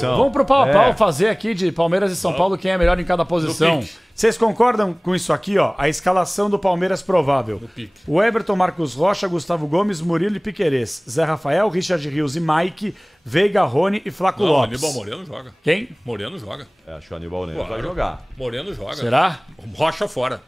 posição. Vamos pro pau a pau É. fazer aqui de Palmeiras e São Paulo quem é melhor em cada posição. Vocês concordam com isso aqui, ó? A escalação do Palmeiras provável. O Everton, Marcos Rocha, Gustavo Gomes, Murilo e Piquerez. Zé Rafael, Richard Rios e Mike, Veiga, Rony e Flaco Não, Lopes. Aníbal Moreno joga. Quem? Moreno joga. É, acho que o Aníbal Neves vai jogar. Moreno joga. Será? Rocha fora.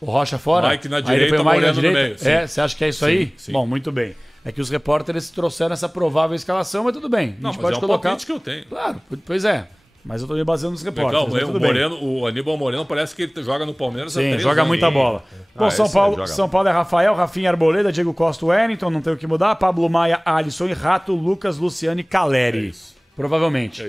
O Rocha fora? Mike na Aí direita, o Mike na Moreno no direita? meio, sim. É, você acha que é isso aí? sim. Bom, muito bem. É que os repórteres trouxeram essa provável escalação, mas tudo bem. A Não, gente mas pode é um colocar. que eu tenho. Claro, pois é. Mas eu tô me baseando nos repórteres. Legal, mas o, tudo bem. Moreno, o Aníbal Moreno parece que ele joga no Palmeiras Sim, joga anos. muita bola. Bom, Ah, São, Paulo. São Paulo é Rafael, Rafinha Arboleda, Diego Costa, Wellington, não tem o que mudar. Pablo Maia, Alisson e Rato, Lucas, Luciano e Caleri. É isso. Provavelmente. É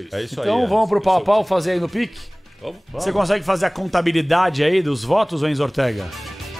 isso. É isso Então aí. é. vamos pro pau a pau fazer aí no pique? Vamos? Você consegue fazer a contabilidade aí dos votos, Enzo Ortega?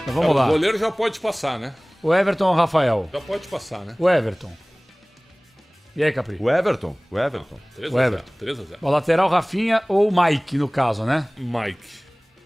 Então vamos É, lá. O goleiro já pode passar, né? O Everton ou o Rafael? Já pode passar, né? O Everton. E aí, Capri? O Everton. O Everton. 3 O a 0. Everton. 3 a 0. O lateral Rafinha ou o Mike, no caso, né? Mike.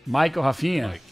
Mike ou Rafinha? Mike.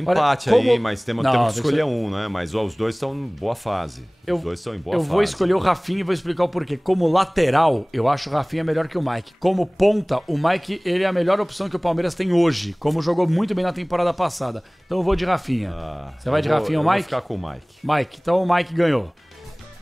Empate Olha, como- aí, mas temos, Não, temos que escolher ser- um, né? Mas ó, os dois estão em boa fase. Eu, os dois estão em boa eu fase. vou escolher o Rafinha e vou explicar o porquê. Como lateral, eu acho o Rafinha melhor que o Mike. Como ponta, o Mike ele é a melhor opção que o Palmeiras tem hoje. Como jogou muito bem na temporada passada. Então eu vou de Rafinha. Ah, Você vai eu de vou- Rafinha eu ou vou Mike? ficar com o Mike. Mike. Então o Mike ganhou.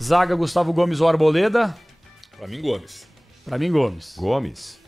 Zaga, Gustavo Gomes ou Arboleda? Pra mim, Gomes. Pra mim, Gomes. Gomes.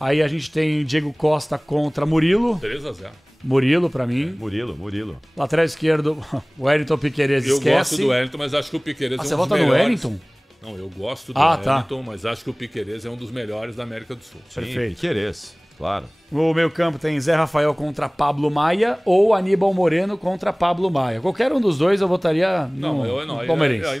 Aí a gente tem Diego Costa contra Murilo. 3 a 0. Murilo, pra mim. Murilo, Murilo. Lateral esquerdo, o Wellington Piqueires Eu esquece. gosto do Wellington, mas acho que o Piqueires Ah, é um você vota no. Wellington? Não, eu gosto do Ah, tá. Wellington, mas acho que o Piqueires é um dos melhores da América do Sul. Perfeito. Piqueires, claro. No meio campo tem Zé Rafael contra Pablo Maia ou Aníbal Moreno contra Pablo Maia. Qualquer um dos dois eu votaria Não, no, eu, não no aí, Palmeirense. aí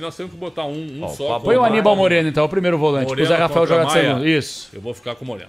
nós temos que botar um, um Ó, só. Põe o Maia. Aníbal Moreno então, o primeiro volante. Moreno o Zé Rafael contra joga de Maia. segundo. Isso. Eu vou ficar com o Moreno.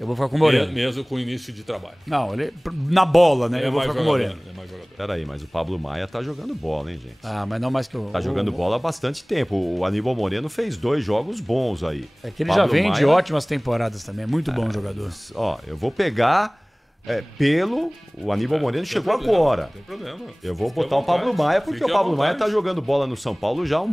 Eu vou ficar com o Moreno. Mesmo com o início de trabalho. Não, ele na bola, né? Ele é eu vou ficar com o. Moreno. É mais jogador. Pera aí, mas o Pablo Maia tá jogando bola, hein, gente? Ah, mas não mais que o. Tá jogando o- bola há bastante tempo. O Aníbal Moreno fez dois jogos bons aí. É que ele Pablo já vem de Maia- ótimas temporadas também. É muito bom jogador. Ó, eu vou pegar é, pelo. O Aníbal Moreno chegou problema, agora. Não tem problema. Eu vou Fique botar o Pablo Maia porque fique o Pablo Maia tá jogando bola no São Paulo já há um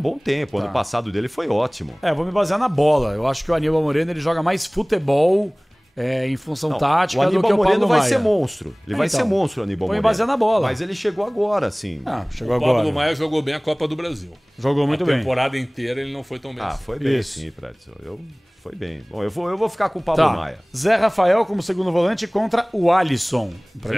bom tempo. Tá. Ano passado dele foi ótimo. É, vou me basear na bola. Eu acho que o Aníbal Moreno ele joga mais futebol é, em função Não, tática o do que o Moreno Pablo vai Maia. ser monstro. Ele É, vai então. ser monstro, o Aníbal Moreno. baseado na bola. Mas ele chegou agora, assim. Ah, chegou O Pablo agora. Maia jogou bem a Copa do Brasil. Jogou muito a bem. temporada inteira ele não foi tão bem. Ah, assim. foi bem Isso. sim, Predson. Eu foi bem. Bom, eu vou, eu vou ficar com o Pablo Tá. Maia. Zé Rafael como segundo volante contra o Alisson. Pra Zé.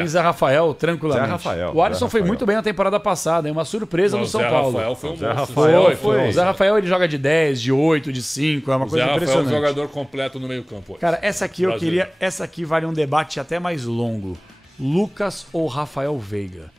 mim, Zé Rafael, tranquilamente. Zé Rafael, O Alisson Zé foi Rafael. muito bem na temporada passada, é uma surpresa Não, no São Zé Paulo. Rafael foi um Zé. Rafael Foi, foi. O Zé Rafael ele joga de 10, de 8, de 5, é uma O Zé coisa Rafael é um impressionante. jogador completo no meio campo hoje. Cara, essa aqui eu queria. Essa aqui vale um debate até mais longo. Lucas ou Rafael Veiga?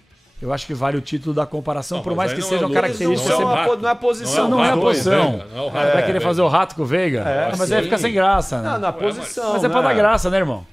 Eu acho que vale o título da comparação, Não, por mais que não sejam é Lucas, características. não é o sempre- Rato. não é a posição, Não, é a Rato, posição. Não é o Rato, Vai querer fazer o rato com o Veiga? É, mas aí fica sem graça, né? Não, na posição. Mas é pra né? dar graça, né, irmão?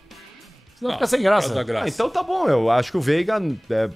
Senão Não, fica sem graça. pra dar graça. Ah, então tá bom, eu acho que o Veiga é,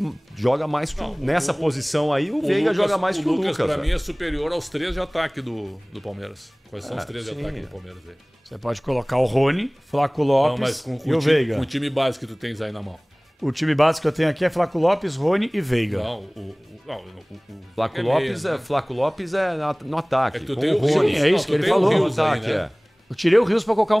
joga mais que o- Não, o- nessa o- posição aí, o, O Veiga Lucas- joga mais que o Lucas. pra velho. mim é superior aos três de ataque do, do Palmeiras. Quais são os Ah, três sim. de ataque do Palmeiras aí? Você pode colocar o Rony, Flaco Não, Lopes mas com, com e o o Veiga. com o time base que tu tens aí na mão. O time básico que eu tenho aqui é Flaco Lopes, Rony e Veiga. Não, o. o, não, o, o Flaco é Lopes, é, né? Flaco Lopes é na- no ataque. É que tu com tem o Rony. Rios. Sim, é isso Não, que ele falou. Rios No aí, ataque, né? é. Eu tirei o Rios pra colocar o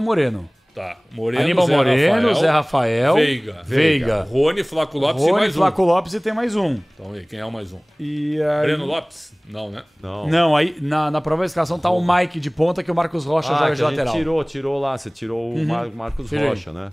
Moreno. Tá. Moreno, Aníbal Zé Moreno, Rafael, Zé Rafael, Veiga. Veiga. Rony, Flaco Lopes e Rony, mais Flaco um. Lopes e tem mais um. Então aí, quem é o mais um? E aí... Breno Lopes? Não, né? Não. Não, aí na, na prova da escalação tá o Mike de ponta que o Marcos Rocha Ah, joga de lateral. Uhum. tirou, tirou lá, você tirou o Mar- Marcos Tirei. Rocha, né?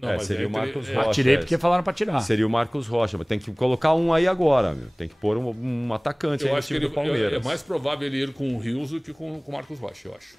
Não, é, mas seria aí o Marcos é, Rocha. Ah, tirei é. porque falaram pra tirar. Seria o Marcos Rocha, mas tem que colocar um aí agora, meu. Tem que pôr um, um atacante aí Eu no acho que time ele, do Palmeiras. é é mais provável ele ir com o Rios do que com com o Marcos Rocha, eu acho.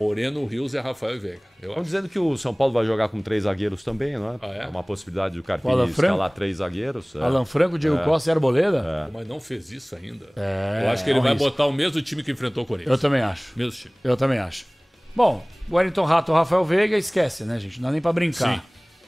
Moreno, Rios e Rafael Veiga. Eu Estão acho. dizendo que o São Paulo vai jogar com três zagueiros também, não é? Ah, é? uma possibilidade do Carpini Franco? escalar três zagueiros. é. Alan Franco, Diego Costa e Arboleda? Mas não fez isso ainda. É, eu acho que ele é um vai risco. botar o mesmo time que enfrentou o Eu Corinthians. também acho. Mesmo time. Eu também acho. Bom, Wellington Rato, Rafael Veiga, esquece, né, gente? Não dá nem pra brincar. Sim.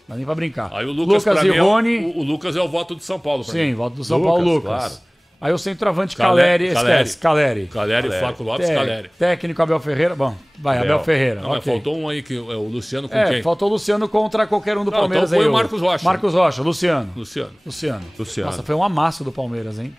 Não dá nem pra brincar. Aí o Lucas, pra e é o- Rony. o, o Lucas é o voto do São Paulo. pra mim. Sim, volta do São Lucas, Paulo, Lucas. claro. Aí o centroavante Caleri- Caleri, Caleri. esquece. Caleri. Caleri, Flaco Lopes, Té- Caleri. Técnico Abel Ferreira. Bom, vai, Abel, Abel. Ferreira. Não, mas ok. faltou um aí que é o Luciano com É, quem? faltou o Luciano contra qualquer um do Não, Palmeiras então põe aí. o Marcos Rocha. Marcos Rocha, Luciano. Luciano. Luciano. Luciano. Nossa, foi um amasso do Palmeiras, hein?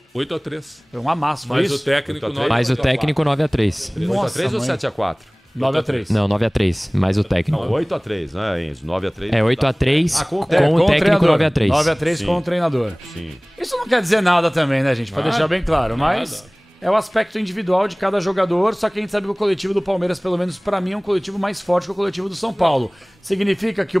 8 a 3 Foi um amasso, foi Mas isso? o técnico Oito a nove Mais o a quatro. técnico 9x3. 8 a Nossa, 3 ou mãe. 7 a 4 9x3. Não, 9x3, mais o técnico. Não, 8x3, né, Enzo? 9x3. É 8x3 Ah, com o com, técnico. o técnico 9x3. 9x3 Sim. com o treinador. Sim. Isso não quer dizer nada também, né, gente? Pra Nada. deixar bem claro. Mas Nada. é o aspecto individual de cada jogador. Só que a gente sabe que o coletivo do Palmeiras, pelo menos pra mim, é um coletivo mais forte que o coletivo do São Paulo. Significa que o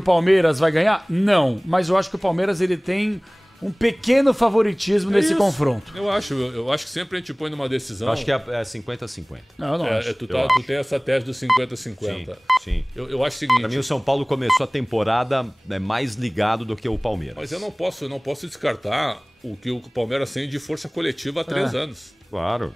Palmeiras vai ganhar? Não. Mas eu acho que o Palmeiras ele tem um pequeno favoritismo É nesse isso. confronto. Eu acho, eu, eu acho que sempre a gente põe numa decisão. Eu acho que é é 50-50. Não, eu não É, acho. é, tu, eu tá- acho. tu tem essa tese do 50-50. Sim, sim. Eu, eu acho o seguinte. Pra mim, o São Paulo começou a temporada né, mais ligado do que o Palmeiras. Mas eu não posso, eu não posso descartar o que o Palmeiras tem de força coletiva há três É. anos. Claro.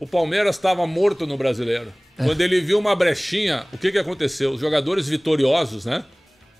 O Palmeiras estava morto no brasileiro. Quando ele viu uma brechinha, o que, que aconteceu? Os jogadores vitoriosos, né?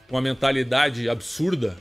Com uma mentalidade absurda.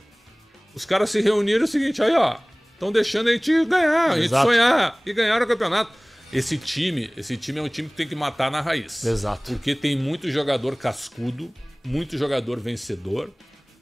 Os caras se reuniram e o seguinte, aí ó, estão deixando a gente ganhar, a gente Exato. sonhar e ganhar o campeonato. Esse time, esse time é um time que tem que matar na raiz. Exato. Porque tem muito jogador cascudo, muito jogador vencedor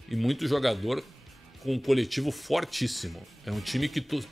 e muito jogador com um coletivo fortíssimo. É um time que tu,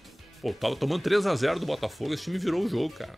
pô, tava tomando 3 a 0 do Botafogo, esse time virou o jogo, cara.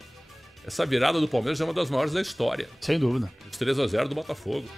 Essa virada do Palmeiras é uma das maiores da história. Sem dúvida. Os 3 a 0 do Botafogo.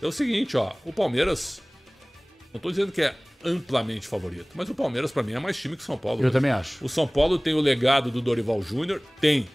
É o seguinte, ó, o Palmeiras não tô dizendo que é amplamente favorito, mas o Palmeiras pra mim é mais time que o São Paulo. Eu hoje. também acho. O São Paulo tem o legado do Dorival Júnior? Tem.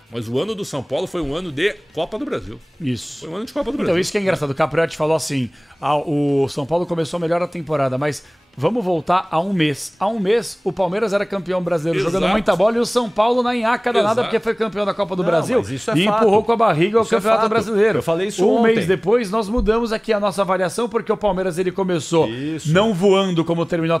Mas o ano do São Paulo foi um ano de Copa do Brasil. Isso. Foi um ano de Copa do Brasil. Então, isso que é engraçado. O Capriotti falou assim: ah, o São Paulo começou melhor a temporada, mas vamos voltar a um mês. Há um mês, o Palmeiras era campeão brasileiro Exato. jogando muita bola e o São Paulo na enhaca danada porque foi campeão da Copa do Não, Brasil isso é e fato. empurrou com a barriga o Isso é Campeonato fato. Brasileiro. Eu falei isso Um ontem. mês depois, nós mudamos aqui a nossa avaliação porque o Palmeiras ele começou Isso. não voando como terminou a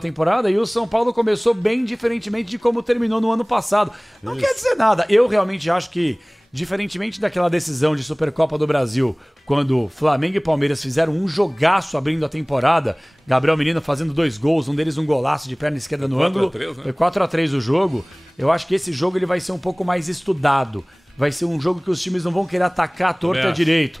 temporada e o São Paulo começou bem diferentemente de como terminou no ano passado. Não quer dizer nada. Eu realmente acho que Diferentemente daquela decisão de Supercopa do Brasil, quando Flamengo e Palmeiras fizeram um jogaço abrindo a temporada, Gabriel Menino fazendo dois gols, um deles um golaço de perna esquerda no 4 a ângulo. 3, né? Foi 4 a 3 o jogo. Eu acho que esse jogo ele vai ser um pouco mais estudado. Vai ser um jogo que os times não vão querer atacar a torta acho, direito.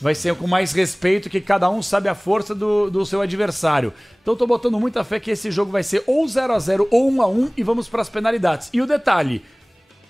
Vai ser com mais respeito, que cada um sabe a força do, do seu adversário. Então tô botando muita fé que esse jogo vai ser ou 0 a 0 ou 1 a 1 e vamos para as penalidades. E o detalhe,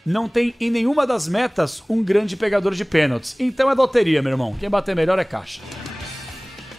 não tem em nenhuma das metas um grande pegador de pênaltis. Então é loteria, meu irmão. Quem bater melhor é caixa.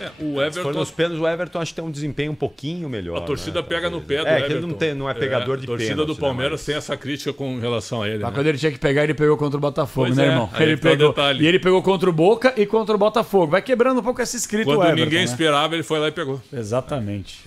É, o Se for Everton. nos pênaltis, o Everton acho que tem um desempenho um pouquinho melhor. A torcida né, pega no pé do É, Everton. que ele não, tem, não é pegador de A torcida do Palmeiras né, tem essa crítica com relação a ele. Mas né? quando ele tinha que pegar, ele pegou contra o Botafogo, Pois né, é, irmão? Ele pegou. detalhe. E ele pegou contra o Boca e contra o Botafogo. Vai quebrando um pouco esse escrito Quando o Everton, ninguém né? esperava, ele foi lá e pegou. Exatamente.